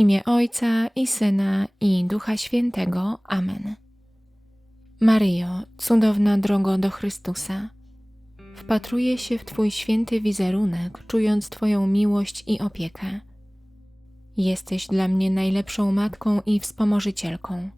imię Ojca i Syna i Ducha Świętego. Amen. Maryjo, cudowna drogo do Chrystusa, wpatruję się w Twój święty wizerunek, czując Twoją miłość i opiekę. Jesteś dla mnie najlepszą matką i wspomożycielką.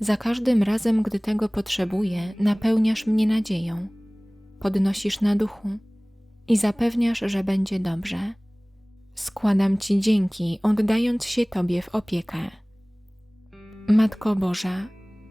Za każdym razem, gdy tego potrzebuję, napełniasz mnie nadzieją, podnosisz na duchu i zapewniasz, że będzie dobrze. Składam Ci dzięki, oddając się Tobie w opiekę. Matko Boża,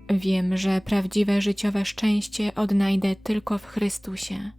wiem, że prawdziwe życiowe szczęście odnajdę tylko w Chrystusie.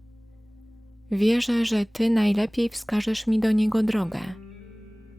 Wierzę, że Ty najlepiej wskażesz mi do Niego drogę.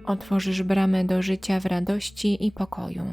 Otworzysz bramę do życia w radości i pokoju.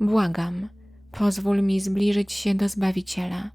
Błagam, pozwól mi zbliżyć się do Zbawiciela,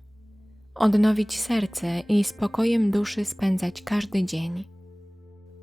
odnowić serce i spokojem duszy spędzać każdy dzień.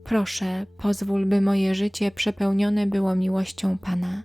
Proszę, pozwól, by moje życie przepełnione było miłością Pana,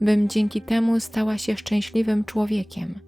bym dzięki temu stała się szczęśliwym człowiekiem,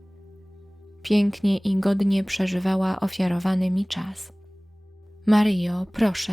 pięknie i godnie przeżywała ofiarowany mi czas. Maryjo, proszę,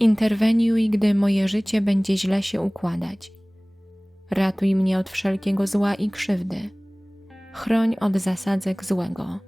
interweniuj, gdy moje życie będzie źle się układać. Ratuj mnie od wszelkiego zła i krzywdy. Chroń od zasadzek złego.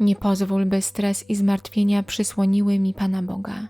Nie pozwól, by stres i zmartwienia przysłoniły mi Pana Boga.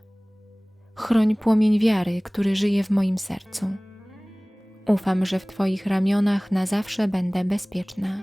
Chroń płomień wiary, który żyje w moim sercu. Ufam, że w Twoich ramionach na zawsze będę bezpieczna.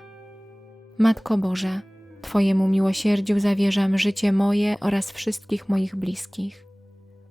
Matko Boża, Twojemu miłosierdziu zawierzam życie moje oraz wszystkich moich bliskich.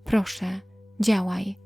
Proszę, działaj.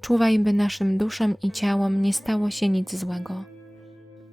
Czuwaj, by naszym duszom i ciałom nie stało się nic złego.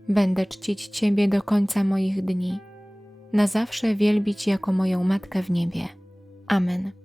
Będę czcić Ciebie do końca moich dni, na zawsze wielbić jako moją Matkę w niebie. Amen.